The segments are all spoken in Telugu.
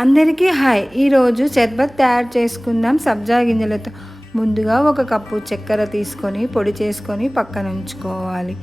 అందరికీ హాయ్. ఈరోజు షర్బత్ తయారు చేసుకుందాం సబ్జా గింజలతో. ముందుగా ఒక కప్పు చక్కెర తీసుకొని పొడి చేసుకొని పక్కన ఉంచుకోవాలి.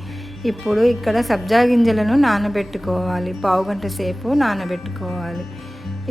ఇప్పుడు ఇక్కడ సబ్జా గింజలను నానబెట్టుకోవాలి. పావు గంట సేపు నానబెట్టుకోవాలి.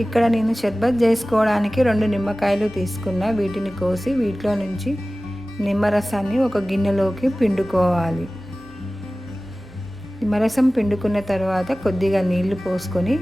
ఇక్కడ నేను షర్బత్ చేసుకోవడానికి రెండు నిమ్మకాయలు తీసుకున్న వీటిని కోసి వీటిలో నుంచి నిమ్మరసాన్ని ఒక గిన్నెలోకి పిండుకోవాలి. నిమ్మరసం పిండుకున్న తర్వాత కొద్దిగా నీళ్ళు పోసుకొని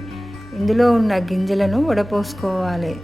ఇందులో ఉన్న గింజలను వడపోసుకోవాలి.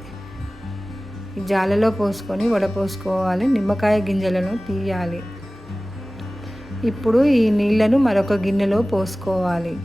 ఈ జాలలో పోసుకొని వడపోసుకోవాలి. నిమ్మకాయ గింజలను తీయాలి. ఇప్పుడు ఈ నీళ్ళను మరొక గిన్నెలో పోసుకోవాలి.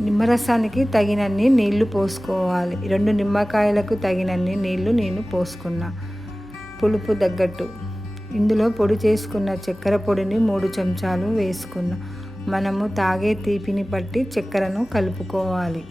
నిమ్మరసానికి తగినన్ని నీళ్ళు పోసుకోవాలి. రెండు నిమ్మకాయలకు తగినన్ని నీళ్ళు నేను పోసుకున్నా. పులుపు తగ్గట్టు. ఇందులో పొడి చేసుకున్న చక్కెర పొడిని మూడు చెంచాలు వేసుకున్న. మనము తాగే తీపిని బట్టి చక్కెరను కలుపుకోవాలి.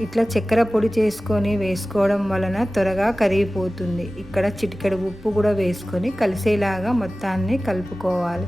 ఇట్లా చక్కెర పొడి చేసుకొని వేసుకోవడం వలన త్వరగా కరిగిపోతుంది. ఇక్కడ చిటికెడు ఉప్పు కూడా వేసుకొని కలిసేలాగా మొత్తాన్ని కలుపుకోవాలి.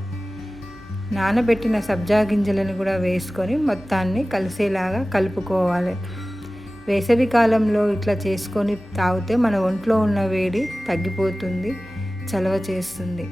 నానబెట్టిన సబ్జా గింజలను కూడా వేసుకొని మొత్తాన్ని కలిసేలాగా కలుపుకోవాలి. వేసవి కాలంలో ఇట్లా చేసుకొని తాగితే మన ఒంట్లో ఉన్న వేడి తగ్గిపోతుంది చలవ చేస్తుంది.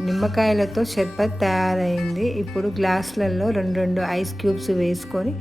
నిమ్మకాయలతో షర్బత్ తయారైంది. ఇప్పుడు గ్లాసులలో రెండు రెండు ఐస్ క్యూబ్స్ వేసుకొని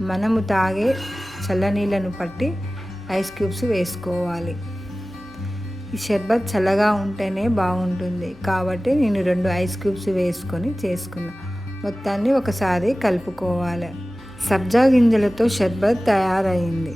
మనము తాగే చల్లనీళ్ళను పట్టి ఐస్ క్యూబ్స్ వేసుకోవాలి. ఈ షర్బత్ చల్లగా ఉంటేనే బాగుంటుంది. కాబట్టి నేను రెండు ఐస్ క్యూబ్స్ వేసుకొని చేసుకున్నా. మొత్తాన్ని ఒకసారి కలుపుకోవాలి. సబ్జా గింజలతో షర్బత్ తయారైంది.